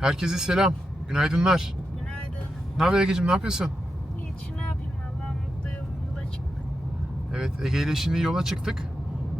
Herkese selam. Günaydınlar. Günaydın. Ne haber Ege'cim ne yapıyorsun? Hiç ne yapayım valla mutluyum. Yola çıktık. Evet Ege ile şimdi yola çıktık.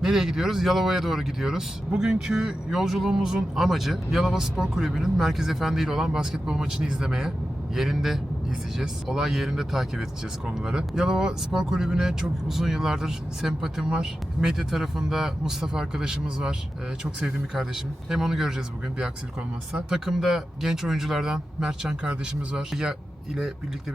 Nereye gidiyoruz? Yalova'ya doğru gidiyoruz. Bugünkü yolculuğumuzun amacı Yalova Spor Kulübü'nün Merkez Efendi ile olan basketbol maçını izlemeye. Yerinde izleyeceğiz. Olay yerinde takip edeceğiz konuları. Yalova Spor Kulübü'ne çok uzun yıllardır sempatim var. Medya tarafında Mustafa arkadaşımız var. Ee, çok sevdiğim bir kardeşim. Hem onu göreceğiz bugün bir aksilik olmazsa. Takımda genç oyunculardan Mertcan kardeşimiz var. Ya ile birlikte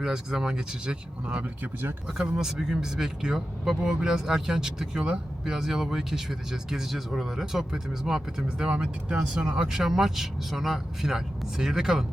birazcık zaman geçirecek. Ona abilik yapacak. Bakalım nasıl bir gün bizi bekliyor. Baba oğul biraz erken çıktık yola. Biraz Yalova'yı keşfedeceğiz. Gezeceğiz oraları. Sohbetimiz, muhabbetimiz devam ettikten sonra akşam maç, sonra final. Seyirde kalın.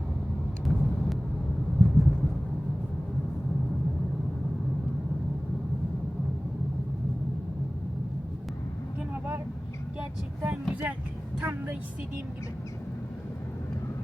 Bugün hava gerçekten güzel. Tam da istediğim gibi.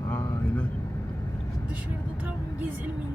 Aynen. Dışarıda tam gezilmelik.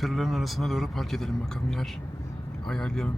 Tırların arasına doğru park edelim bakalım yer. Ayarlayalım.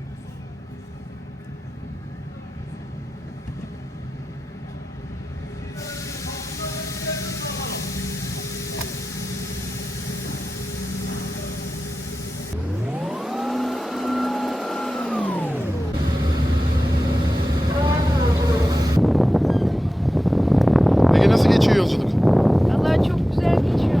Ege nasıl geçiyor yolculuk? Valla çok güzel geçiyor.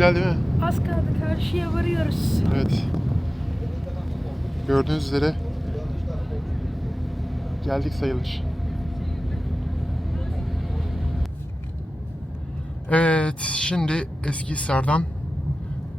Güzel değil mi? Az kaldı karşıya varıyoruz. Evet. Gördüğünüz üzere geldik sayılır. Evet, şimdi eski Sardan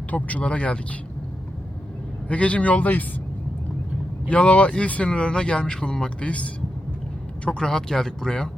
Topçulara geldik. Egeciğim yoldayız. Yalova il sınırlarına gelmiş bulunmaktayız. Çok rahat geldik buraya.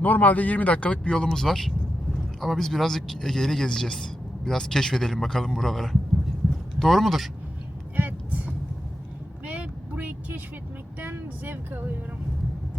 Normalde 20 dakikalık bir yolumuz var. Ama biz birazcık Ege ile gezeceğiz. Biraz keşfedelim bakalım buraları. Doğru mudur? Evet. Ve burayı keşfetmekten zevk alıyorum.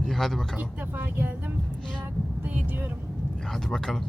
İyi hadi bakalım. İlk defa geldim. Merak da ediyorum. İyi hadi bakalım.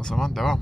O zaman devam.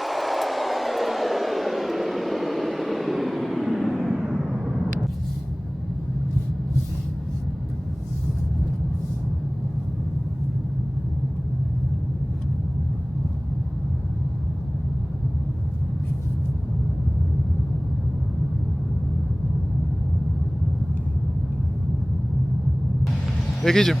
Egeciğim,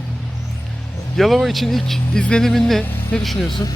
Yalova için ilk izlenimin ne? Ne düşünüyorsun?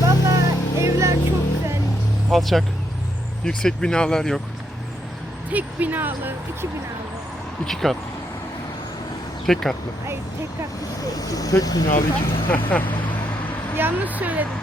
Valla evler çok güzel. Alçak, yüksek binalar yok. Tek binalı, iki binalı. İki katlı. Tek katlı. Hayır tek katlı işte iki Tek binalı iki. Yanlış söyledim.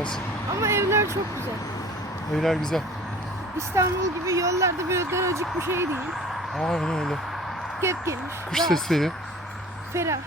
Olsun. Ama evler çok güzel. Evler güzel. İstanbul gibi yollarda böyle daracık bir şey değil. Aynen öyle. Gep geniş. Kuş rahat, sesleri. Ferah.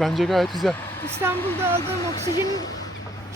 Bence gayet güzel. İstanbul'da aldığım oksijenin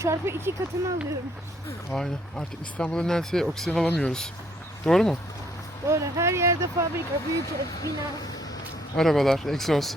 çarpı iki katını alıyorum. Aynen. Artık İstanbul'da neredeyse oksijen alamıyoruz. Doğru mu? Böyle her yerde fabrika, büyük ev, bina. Arabalar, egzoz.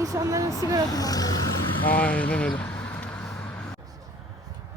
İnsanların sigara dumanları. Aynen öyle.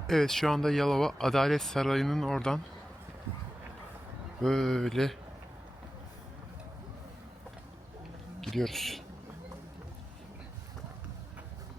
Evet şu anda Yalova Adalet Sarayı'nın oradan böyle gidiyoruz.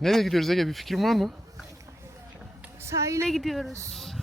Nereye gidiyoruz Ege? Bir fikrin var mı? Sahile gidiyoruz.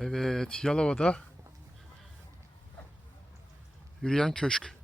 Evet Yalova'da yürüyen köşk.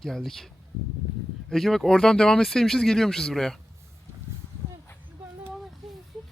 Geldik. Ege bak oradan devam etseymişiz geliyormuşuz buraya. Evet, buradan devam etseymiştik.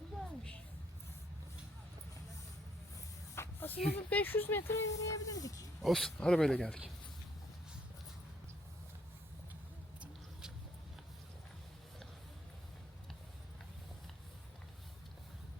Güzelmiş. Aslında bir 500 metre yürüyebilirdik. Olsun arabayla geldik.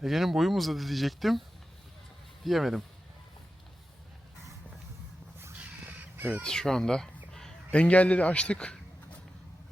Ege'nin boyu mu uzadı diyecektim. Diyemedim. Evet şu anda engelleri aştık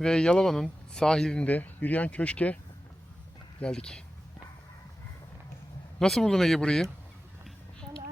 ve Yalova'nın sahilinde yürüyen köşke geldik. Nasıl buldun Ege burayı?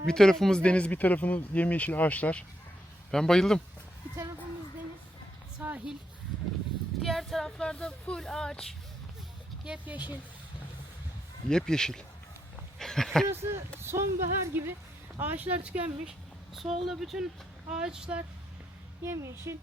Bir tarafımız deniz, bir tarafımız yemyeşil ağaçlar. Ben bayıldım. bir tarafı sahil. Diğer taraflarda full ağaç. Yepyeşil. Yepyeşil. Şurası sonbahar gibi. Ağaçlar tükenmiş. Solda bütün ağaçlar yemyeşil.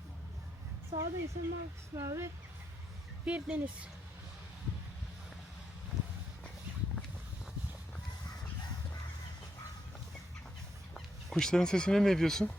Sağda ise mavi bir deniz. Kuşların sesine ne diyorsun?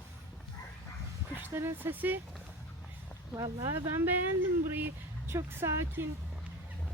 Kuşların sesi. Vallahi ben beğendim burayı. Çok sakin.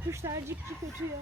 Kuşlar cik cik ötüyor.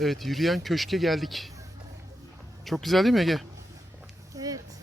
Evet yürüyen köşke geldik. Çok güzel değil mi Ege? Evet.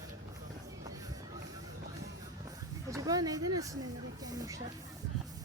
Acaba neyden esinlenerek gelmişler?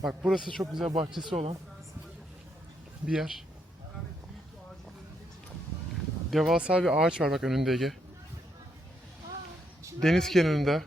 Bak burası çok güzel bahçesi olan bir yer. Devasa bir ağaç var bak önünde Ege. Deniz kenarında.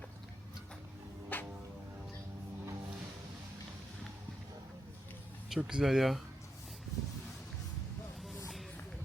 Çok güzel ya.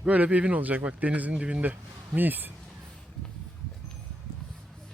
Böyle bir evin olacak bak denizin dibinde. Mis.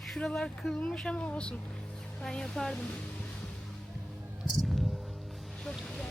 Şuralar kırılmış ama olsun. Ben yapardım. Çok güzel.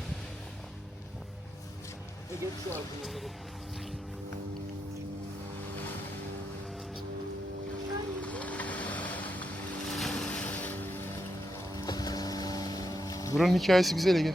Buranın hikayesi güzel Ege.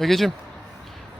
Ege'cim,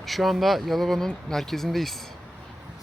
şu anda Yalova'nın merkezindeyiz.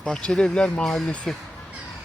Bahçeli Evler Mahallesi.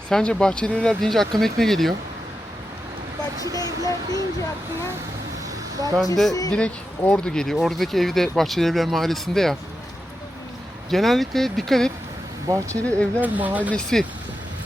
Sence Bahçeli Evler deyince aklına ilk ne geliyor? Bahçeli evler deyince aklıma Ben de direkt Ordu geliyor. Ordu'daki evi de Bahçeli Evler Mahallesi'nde ya. Genellikle dikkat et. Bahçeli Evler Mahallesi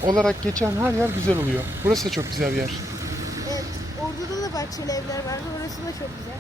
olarak geçen her yer güzel oluyor. Burası da çok güzel bir yer. Evet, orada da bahçeli evler vardı. Orası da çok güzel.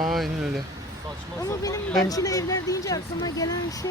Aynen öyle. Ama benim bahçeli evler deyince aklıma gelen şey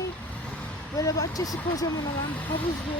böyle bahçesi kocaman olan, havuzlu,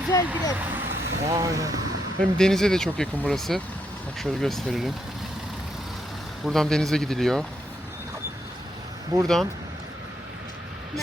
güzel bir ev. Aynen. Hem denize de çok yakın burası. Bak şöyle gösterelim. Buradan denize gidiliyor. Buradan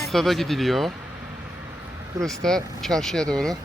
stada gidiliyor. Burası da çarşıya doğru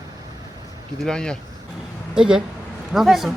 gidilen yer. Ege, ne yapıyorsun?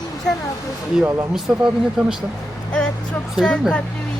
İyiyim sen ne yapıyorsun? İyi valla. Mustafa abinle tanıştım. Evet çok Sevdin güzel mi? kalpli bir.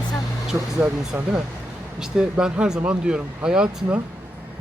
Çok güzel bir insan değil mi? İşte ben her zaman diyorum hayatına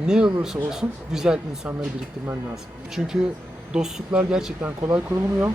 ne olursa olsun güzel insanları biriktirmen lazım. Çünkü dostluklar gerçekten kolay kurulmuyor.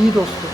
İyi dostluk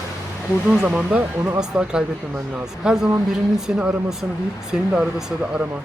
kurduğun zaman da onu asla kaybetmemen lazım. Her zaman birinin seni aramasını değil, senin de arada sırada arama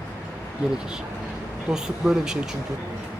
gerekir. Dostluk böyle bir şey çünkü.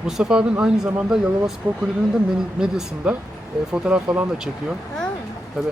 Mustafa abinin aynı zamanda Yalova Spor Kulübü'nün de medyasında e, fotoğraf falan da çekiyor. Tabii.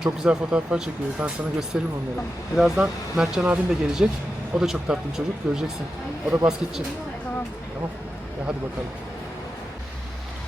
Çok güzel fotoğraflar çekiyor. Ben sana gösteririm onları. Birazdan Mertcan abin de gelecek. O da çok tatlı bir çocuk. Göreceksin. O da basketçi. Tamam. Tamam. Ya hadi bakalım.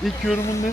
İlk yorumun ne?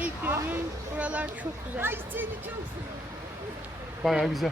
İlk yorumum buralar çok güzel. Bayağı güzel.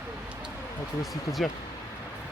Burası yıkılacak.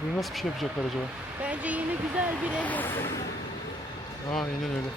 Bunu nasıl bir şey yapacaklar acaba? Bence yine güzel bir ev yapıyor. Aynen öyle.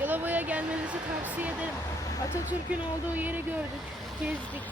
Yalova'ya gelmenizi tavsiye ederim. Atatürk'ün olduğu yeri gördük, gezdik.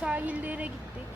Sahillere gittik.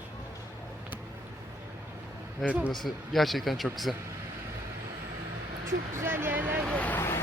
Evet Çok- burası gerçekten çok güzel. Çok güzel yerler gördük.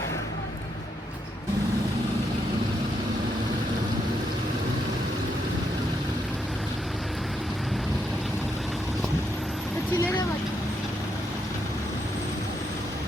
Patilere bak.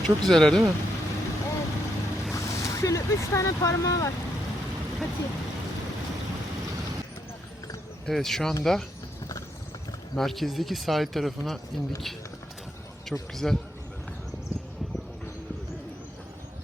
Çok güzeller değil mi? Evet. Şöyle üç tane parmağı var. Evet şu anda merkezdeki sahil tarafına indik. Çok güzel.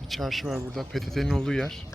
Bir çarşı var burada. PTT'nin olduğu yer.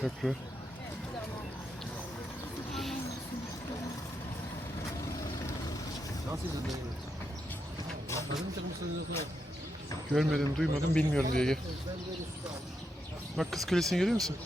Köprü. Görmedim, duymadım, bilmiyorum diye. Bak Kız Kulesi'ni görüyor musun?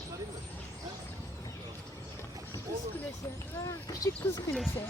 Kulesi. Ha, Küçük Kız Kulesi.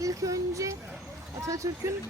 İlk önce Atatürk'ün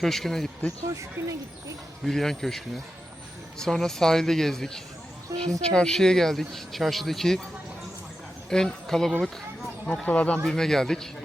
Köşküne gittik. koşkuna gittik. Yürüyen köşküne. Sonra sahilde gezdik. Sonra Şimdi sahilde- çarşıya geldik. Çarşıdaki en kalabalık noktalardan birine geldik.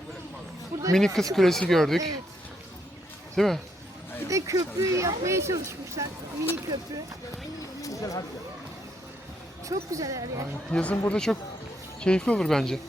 Mini Kız Kulesi gördük. Evet. Değil mi? Bir de köprüyü yapmaya çalışmışlar. Mini köprü. Çok güzel her yer. Yazın burada çok keyifli olur bence.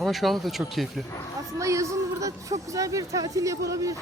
Ama şu anda da çok keyifli. Aslında yazın burada çok güzel bir tatil yapılabilir.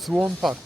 Swan Park.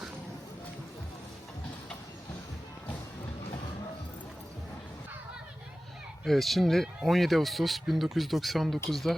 Evet şimdi 17 Ağustos 1999'da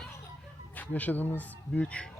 yaşadığımız büyük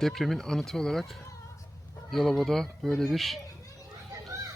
depremin anıtı olarak Yalova'da böyle bir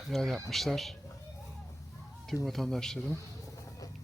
yer yapmışlar. Tüm vatandaşların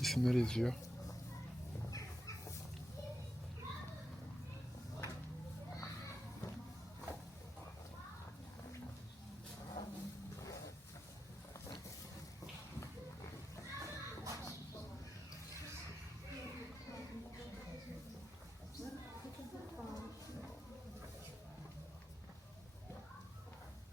isimleri yazıyor.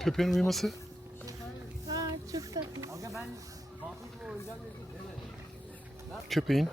Köpeğin uyuması Aa, çok tatlı. köpeğin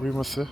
uyuması.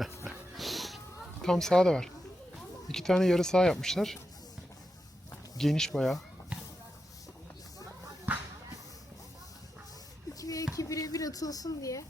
Tam sağda var. İki tane yarı sağ yapmışlar. Geniş bayağı. 2 ve 2 birebir atılsın diye.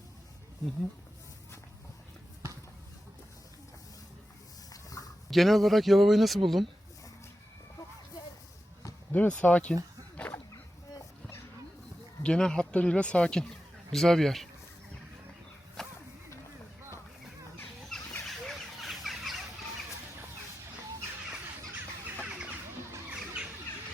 Genel olarak Yalova'yı nasıl buldun? Çok güzel. Değil mi? Sakin. Genel hatlarıyla sakin. Güzel bir yer.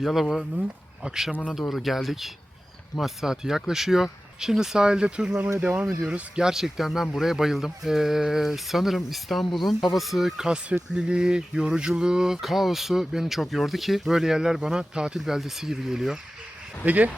Yalova'nın akşamına doğru geldik. Maç saati yaklaşıyor. Şimdi sahilde turlamaya devam ediyoruz. Gerçekten ben buraya bayıldım. Ee, sanırım İstanbul'un havası, kasvetliliği, yoruculuğu, kaosu beni çok yordu ki böyle yerler bana tatil beldesi gibi geliyor. Ege,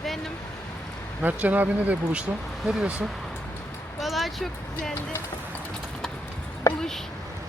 Efendim, Mertcan abine de buluştum. Ne diyorsun? vallahi çok güzeldi. Buluş,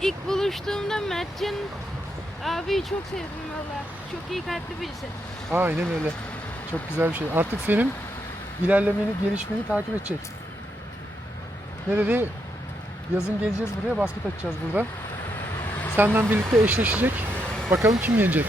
ilk buluştuğumda Mertcan abiyi çok sevdim valla. Çok iyi kalpli birisi. Aynen öyle. Çok güzel bir şey. Artık senin ilerlemeni, gelişmeni takip edecek. Ne dedi? Yazın geleceğiz buraya, basket atacağız burada. Senden birlikte eşleşecek. Bakalım kim yenecek.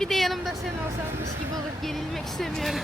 Bir de yanımda sen olsan mis gibi olur. Yenilmek istemiyorum.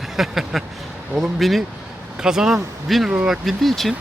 Oğlum beni kazanan winner olarak bildiği için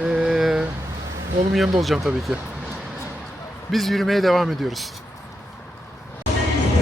eee oğlumun yanında olacağım tabii ki. Biz yürümeye devam ediyoruz.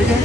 Ege,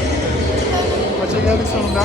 maça geldik sonunda.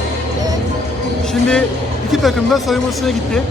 Şimdi iki takım da soyunmasına gitti.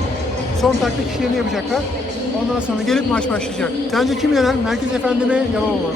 Son taktik işlerini yapacaklar. Ondan sonra gelip maç başlayacak. Sence kim yener? Merkez Efendi mi, Yalova mı?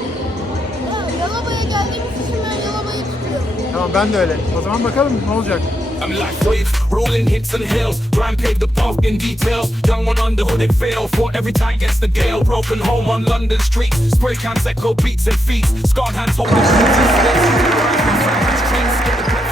Yalova'ya geldiğimiz için ben Yalova'yı tutuyorum. Tamam ben de öyle. O zaman bakalım ne olacak. I'm like waves, rolling hits and hills. Grind paved the path in detail. Young one on the hood, it fail. Fought every time against the gale. Broken home on London streets. Spray cans echo beats and feet. Scarred hands holding boots and stills.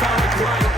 Found a grind.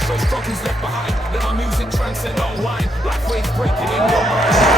Astro struggles left behind. Let our music transcend our wine. Life waves breaking in your mind.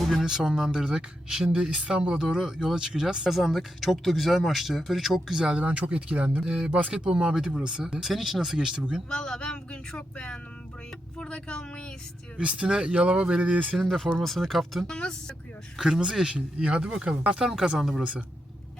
Bugünü sonlandırdık. Şimdi İstanbul'a doğru yola çıkacağız. Kazandık. Çok da güzel maçtı. Törü çok güzeldi. Ben çok etkilendim. Ee, basketbol muhabbeti burası. Senin için nasıl geçti bugün? Valla ben bugün çok beğendim burayı. Burada kalmayı istiyorum. Üstüne Yalova Belediyesi'nin de formasını kaptın. Kırmızı sıkıyor. Kırmızı yeşil. İyi hadi bakalım. Taraftar mı kazandı burası?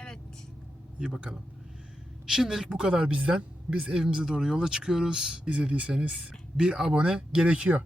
Evet. İyi bakalım. Şimdilik bu kadar bizden. Biz evimize doğru yola çıkıyoruz. İzlediyseniz bir abone gerekiyor.